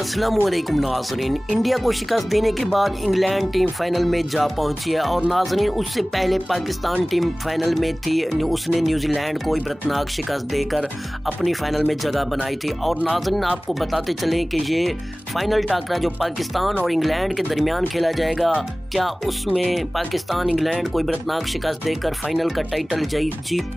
असलम नाजरीन। इंडिया को शिकस्त देने के बाद इंग्लैंड टीम फाइनल में जा पहुँची है और नाजरीन, उससे पहले पाकिस्तान टीम फाइनल में थी। उसने न्यूजीलैंड को इबरतनाक शिकस्त देकर अपनी फाइनल में जगह बनाई थी। और नाजरीन, आपको बताते चलें कि ये फाइनल टाकरा जो पाकिस्तान और इंग्लैंड के दरमियान खेला जाएगा। क्या उसमें पाकिस्तान, इंग्लैंड को इबरतनाक शिकस्त देकर फाइनल का टाइटल जीत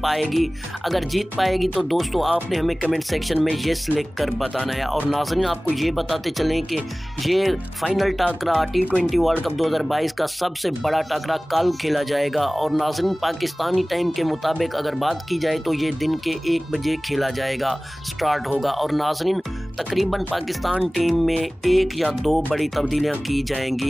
पाएगी? अगर जीत पाएगी तो दोस्तों, आपने हमें कमेंट सेक्शन में येस लिख कर बताना है। और नाजरीन, आपको ये बताते चलें कि ये फाइनल टाकरा टी ट्वेंटी वर्ल्ड कप 2022 का सबसे बड़ा टाकरा कल खेला जाएगा। और नाजरीन, पाकिस्तानी टाइम के मुताबिक अगर बात की जाए तो ये दिन के एक बजे खेला जाएगा, स्टार्ट होगा। और नाजरीन तकरीबन पाकिस्तान टीम में एक या दो बड़ी तब्दीलियाँ की जाएँगी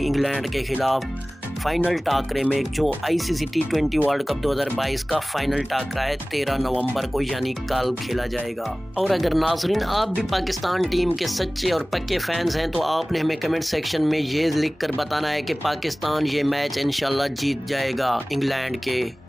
इंग्लैंड के ख़िलाफ़ फाइनल टाकरे में, जो I C C T twenty World Cup 2022 का फाइनल टाकरा है, तेरह नवंबर को यानी कल खेला जाएगा। और अगर नाजरीन, आप भी पाकिस्तान टीम के सच्चे और पक्के फैंस हैं तो आपने हमें कमेंट सेक्शन में ये लिख कर बताना है कि पाकिस्तान ये मैच इनशाला जीत जाएगा, इंग्लैंड के।